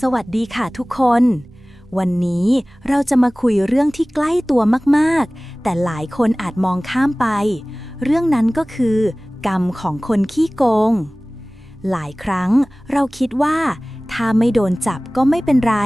สวัสดีค่ะทุกคน วันนี้เราจะมาคุยเรื่องที่ใกล้ตัวมากๆ แต่หลายคนอาจมองข้ามไป เรื่องนั้นก็คือ กรรมของคนขี้โกง หลายครั้งเราคิดว่า ถ้าไม่โดนจับก็ไม่เป็นไร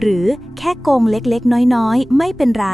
หรือแค่โกงเล็กๆ น้อยๆ ไม่เป็นไร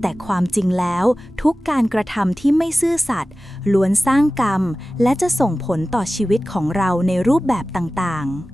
แต่ความจริงแล้วทุกการกระทำที่ไม่ซื่อสัตย์ล้วนสร้างกรรม และจะส่งผลต่อชีวิตของเราในรูปแบบต่างๆ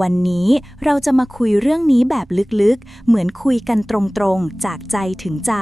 วันนี้เราจะมาคุยเรื่องนี้แบบลึกๆ เหมือนคุยกันตรงๆ จากใจถึงใจ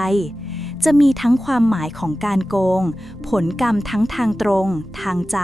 จะมีทั้งความหมายของการโกง ผลกรรมทั้งทางตรง ทางใจ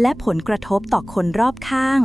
และผลกระทบต่อคนรอบข้าง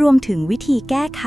รวมถึงวิธีแก้ไข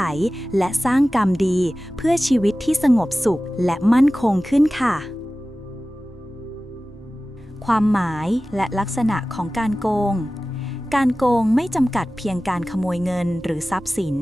และสร้างกรรมดี เพื่อชีวิตที่สงบสุขและมั่นคงขึ้นค่ะความหมายและลักษณะของการโกง การโกงไม่จำกัดเพียงการขโมยเงินหรือทรัพย์สิน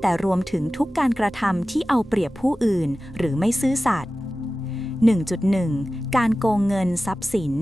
แต่รวมถึงทุกการกระทำที่เอาเปรียบผู้อื่น หรือไม่ซื่อสัตย์ 1.1 การโกงเงินทรัพย์สิน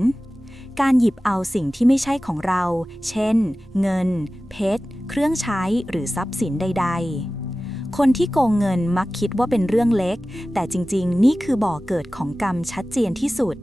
การหยิบเอาสิ่งที่ไม่ใช่ของเรา เช่น เงิน เพชร เครื่องใช้ หรือทรัพย์สินใด ๆคนที่โกงเงินมักคิดว่าเป็นเรื่องเล็ก แต่จริงๆ นี่คือบ่อเกิดของกรรมชัดเจนที่สุด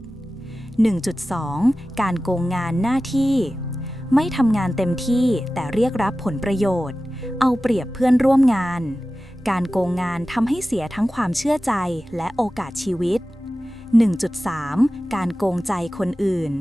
1.2 การโกงงานหน้าที่ ไม่ทำงานเต็มที่แต่เรียกรับผลประโยชน์ เอาเปรียบเพื่อนร่วมงาน การโกงงานทำให้เสียทั้งความเชื่อใจและโอกาสชีวิต 1.3 การโกงใจคนอื่น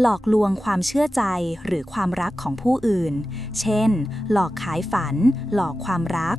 หลอกลวงความเชื่อใจหรือความรักของผู้อื่น เช่น หลอกขายฝัน หลอกความรัก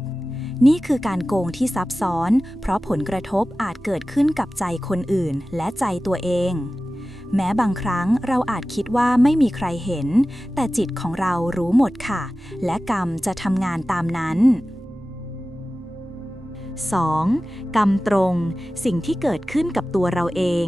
นี่คือการโกงที่ซับซ้อน เพราะผลกระทบอาจเกิดขึ้นกับใจคนอื่นและใจตัวเอง แม้บางครั้งเราอาจคิดว่าไม่มีใครเห็น แต่จิตของเรารู้หมดค่ะ และกรรมจะทำงานตามนั้น 2. กรรมตรง สิ่งที่เกิดขึ้นกับตัวเราเอง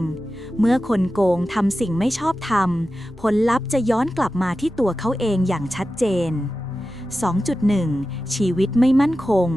เมื่อคนโกงทำสิ่งไม่ชอบธรรมผลลัพธ์จะย้อนกลับมาที่ตัวเขาเองอย่างชัดเจน 2.1 ชีวิตไม่มั่นคง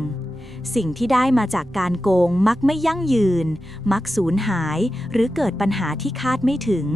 สิ่งที่ได้มาจากการโกงมักไม่ยั่งยืน มักสูญหาย หรือเกิดปัญหาที่คาดไม่ถึง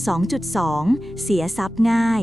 2.2 เสียทรัพย์ง่าย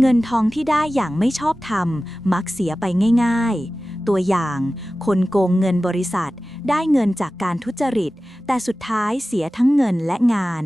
เงินทองที่ได้อย่างไม่ชอบธรรม มักเสียไปง่าย ๆ ตัวอย่าง คนโกงเงินบริษัท ได้เงินจากการทุจริต แต่สุดท้ายเสียทั้งเงินและงาน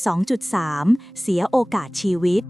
2.3 เสียโอกาสชีวิต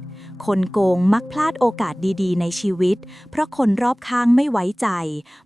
คนโกงมักพลาดโอกาสดีๆ ในชีวิต เพราะคนรอบข้างไม่ไว้ใจ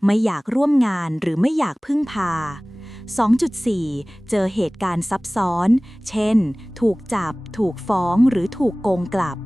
ไม่อยากร่วมงานหรือไม่อยากพึ่งพา 2.4 เจอเหตุการณ์ซับซ้อน เช่น ถูกจับ ถูกฟ้องหรือถูกโกงกลับ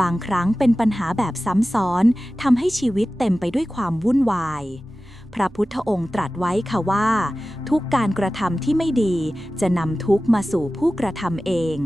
บางครั้งเป็นปัญหาแบบซ้ำซ้อนทำให้ชีวิตเต็มไปด้วยความวุ่นวาย พระพุทธองค์ตรัสไว้ค่ะว่า ทุกการกระทำที่ไม่ดีจะนำทุกมาสู่ผู้กระทำเอง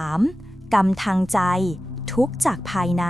3. กรรมทางใจ ทุกจากภายใน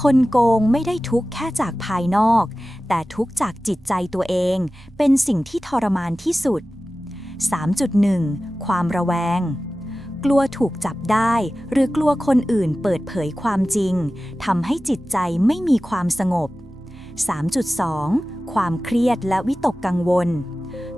คนโกงไม่ได้ทุกแค่จากภายนอก แต่ทุกจากจิตใจตัวเอง เป็นสิ่งที่ทรมานที่สุด 3.1 ความระแวง กลัวถูกจับได้ หรือกลัวคนอื่นเปิดเผยความจริงทำให้จิตใจไม่มีความสงบ 3.2 ความเครียดและวิตกกังวล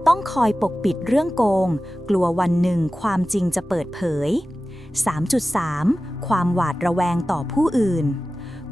ต้องคอยปกปิดเรื่องโกง กลัววันหนึ่งความจริงจะเปิดเผย 3.3 ความหวาดระแวงต่อผู้อื่น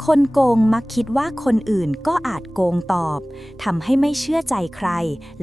คนโกงมักคิดว่าคนอื่นก็อาจโกงตอบทำให้ไม่เชื่อใจใคร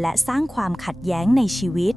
และสร้างความขัดแย้งในชีวิต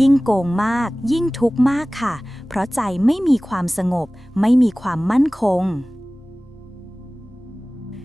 ยิ่งโกงมากยิ่งทุกข์มากค่ะ เพราะใจไม่มีความสงบ ไม่มีความมั่นคง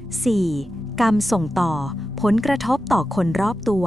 4. กรรมส่งต่อ ผลกระทบต่อคนรอบตัว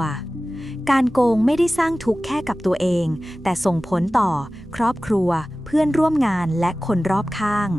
การโกงไม่ได้สร้างทุกข์แค่กับตัวเอง แต่ส่งผลต่อ ครอบครัว เพื่อนร่วมงานและคนรอบข้าง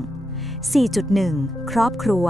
4.1 ครอบครัว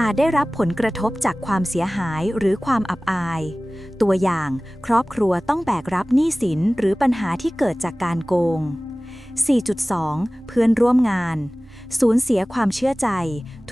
อาจได้รับผลกระทบจากความเสียหายหรือความอับอาย ตัวอย่างครอบครัวต้องแบกรับหนี้สินหรือปัญหาที่เกิดจากการโกง 4.2 เพื่อนร่วมงาน สูญเสียความเชื่อใจ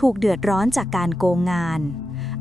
ถูกเดือดร้อนจากการโกงงาน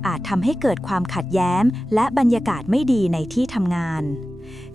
อาจทำให้เกิดความขัดแย้งและบรรยากาศไม่ดีในที่ทำงาน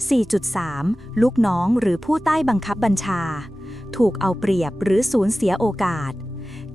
4.3 ลูกน้องหรือผู้ใต้บังคับบัญชา ถูกเอาเปรียบหรือสูญเสียโอกาส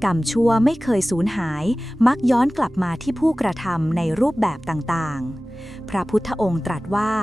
กรรมชั่วไม่เคยสูญหาย มักย้อนกลับมาที่ผู้กระทำในรูปแบบต่างๆ พระพุทธองค์ตรัสว่า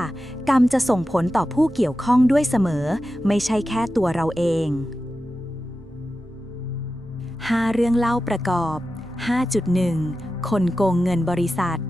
กรรมจะส่งผลต่อผู้เกี่ยวข้องด้วยเสมอ ไม่ใช่แค่ตัวเราเอง5เรื่องเล่าประกอบ 5.1 คนโกงเงินบริษัท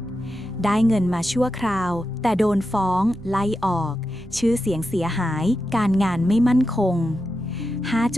ได้เงินมาชั่วคราว แต่โดนฟ้อง ไล่ออก ชื่อเสียงเสียหาย การงานไม่มั่นคง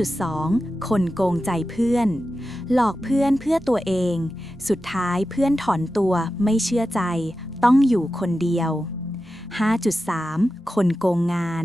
5.2 คนโกงใจเพื่อน หลอกเพื่อนเพื่อตัวเอง สุดท้ายเพื่อนถอนตัวไม่เชื่อใจ ต้องอยู่คนเดียว 5.3 คนโกงงาน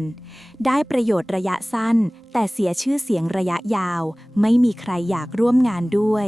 ได้ประโยชน์ระยะสั้น แต่เสียชื่อเสียงระยะยาว ไม่มีใครอยากร่วมงานด้วย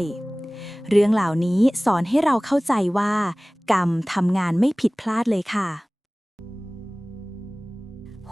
เรื่องเหล่านี้สอนให้เราเข้าใจว่า กรรมทำงานไม่ผิดพลาดเลยค่ะ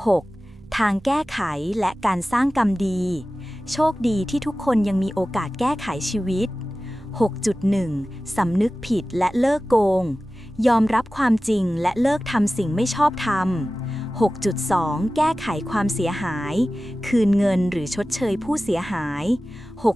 6. ทางแก้ไขและการสร้างกรรมดี โชคดีที่ทุกคนยังมีโอกาสแก้ไขชีวิต 6.1 สำนึกผิดและเลิกโกง ยอมรับความจริงและเลิกทำสิ่งไม่ชอบธรรม 6.2 แก้ไขความเสียหาย คืนเงินหรือชดเชยผู้เสียหาย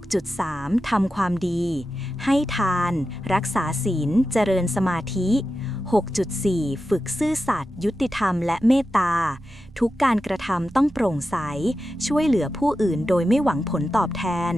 6.3 ทำความดี ให้ทาน รักษาศีล เจริญสมาธิ 6.4 ฝึกซื่อสัตย์ยุติธรรมและเมตตา ทุกการกระทำต้องโปร่งใส ช่วยเหลือผู้อื่นโดยไม่หวังผลตอบแทน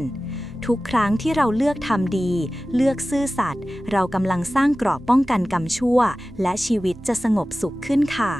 ทุกครั้งที่เราเลือกทำดี เลือกซื่อสัตย์เรากำลังสร้างกรอบป้องกันกรรมชั่ว และชีวิตจะสงบสุขขึ้นค่ะ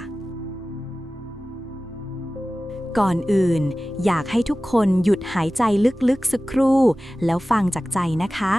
ก่อนอื่น อยากให้ทุกคนหยุดหายใจลึกๆสักครู่ แล้วฟังจากใจนะคะ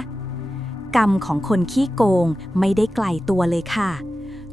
กรรมของคนขี้โกงไม่ได้ไกลตัวเลยค่ะ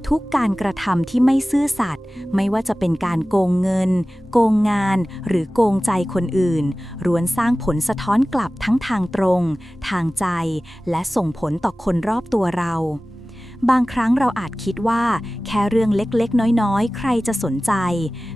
ทุกการกระทำที่ไม่ซื่อสัตย์ไม่ว่าจะเป็นการโกงเงิน โกงงาน หรือโกงใจคนอื่นล้วนสร้างผลสะท้อนกลับทั้งทางตรง ทางใจ และส่งผลต่อคนรอบตัวเรา บางครั้งเราอาจคิดว่า แค่เรื่องเล็กๆ น้อยๆ ใครจะสนใจ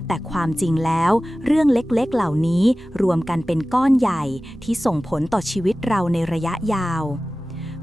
แต่ความจริงแล้ว เรื่องเล็กๆเหล่านี้รวมกันเป็นก้อนใหญ่ที่ส่งผลต่อชีวิตเราในระยะยาว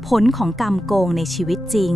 ผลของกรรมโกงในชีวิตจริง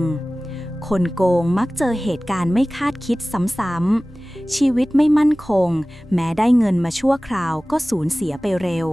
คนโกงมักเจอเหตุการณ์ไม่คาดคิดซ้ำๆชีวิตไม่มั่นคง แม้ได้เงินมาชั่วคราวก็สูญเสียไปเร็ว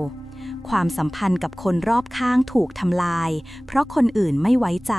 ความสัมพันธ์กับคนรอบข้างถูกทำลาย เพราะคนอื่นไม่ไว้ใจ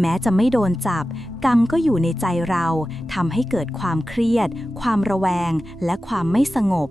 แม้จะไม่โดนจับ กรรมก็อยู่ในใจเราทำให้เกิดความเครียด ความระแวง และความไม่สงบ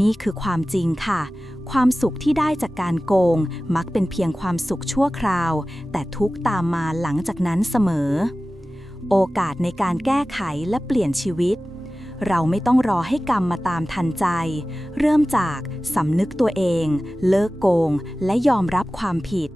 นี่คือความจริงค่ะ ความสุขที่ได้จากการโกง มักเป็นเพียงความสุขชั่วคราว แต่ทุกตามมาหลังจากนั้นเสมอ โอกาสในการแก้ไขและเปลี่ยนชีวิตเราไม่ต้องรอให้กรรมมาตามทันใจ เริ่มจากสำนึกตัวเอง เลิกโกง และยอมรับความผิด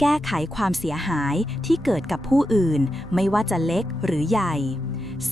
แก้ไขความเสียหายที่เกิดกับผู้อื่น ไม่ว่าจะเล็กหรือใหญ่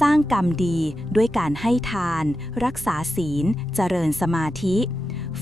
สร้างกรรมดีด้วยการให้ทาน รักษาศีล เจริญสมาธิ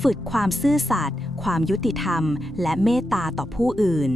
ฝึกความซื่อสัตย์ความยุติธรรม และเมตตาต่อผู้อื่น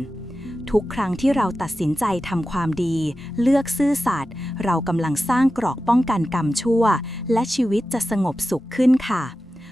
ทุกครั้งที่เราตัดสินใจทำความดี เลือกซื่อสัตย์เรากำลังสร้างกรอกป้องกันกรรมชั่ว และชีวิตจะสงบสุขขึ้นค่ะ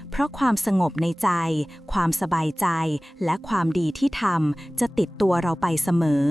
เพราะความสงบในใจ ความสบายใจ และความดีที่ทำจะติดตัวเราไปเสมอ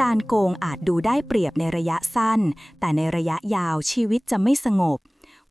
การโกงอาจดูได้เปรียบในระยะสั้น แต่ในระยะยาวชีวิตจะไม่สงบ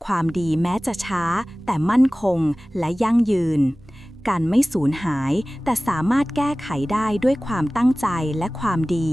ความดีแม้จะช้า แต่มั่นคงและยั่งยืน การไม่สูญหาย แต่สามารถแก้ไขได้ด้วยความตั้งใจและความดี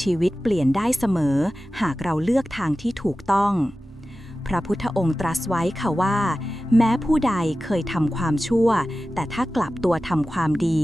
ชีวิตเปลี่ยนได้เสมอ หากเราเลือกทางที่ถูกต้อง พระพุทธองค์ตรัสไว้ค่ะว่า แม้ผู้ใดเคยทำความชั่ว แต่ถ้ากลับตัวทำความดี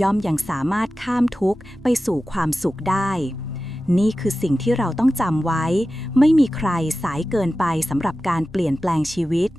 ย่อมยังสามารถข้ามทุกข์ไปสู่ความสุขได้ นี่คือสิ่งที่เราต้องจำไว้ ไม่มีใครสายเกินไปสำหรับการเปลี่ยนแปลงชีวิต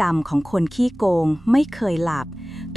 กรรมของคนขี้โกงไม่เคยหลับ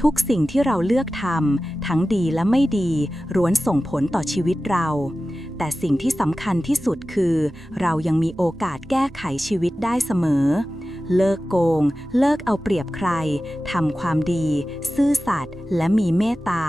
ทุกสิ่งที่เราเลือกทำทั้งดีและไม่ดีร้วนส่งผลต่อชีวิตเรา แต่สิ่งที่สำคัญที่สุดคือ เรายังมีโอกาสแก้ไขชีวิตได้เสมอ เลิกโกง เลิกเอาเปรียบใครทำความดี ซื่อสัตย์และมีเมตตา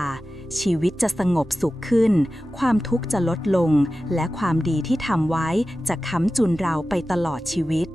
ชีวิตจะสงบสุขขึ้น ความทุกข์จะลดลง และความดีที่ทำไว้จะค้ำจุนเราไปตลอดชีวิต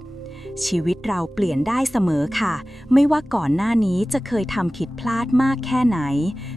ชีวิตเราเปลี่ยนได้เสมอค่ะ ไม่ว่าก่อนหน้านี้จะเคยทำผิดพลาดมากแค่ไหน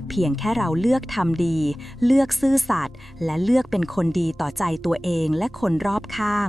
เพียงแค่เราเลือกทำดี เลือกซื่อสัตย์ และเลือกเป็นคนดีต่อใจตัวเองและคนรอบข้าง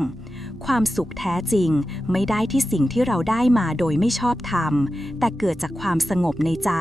ความสุขแท้จริง ไม่ได้ที่สิ่งที่เราได้มาโดยไม่ชอบธรรมแต่เกิดจากความสงบในใจ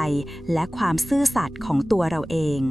และความซื่อสัตย์ของตัวเราเอง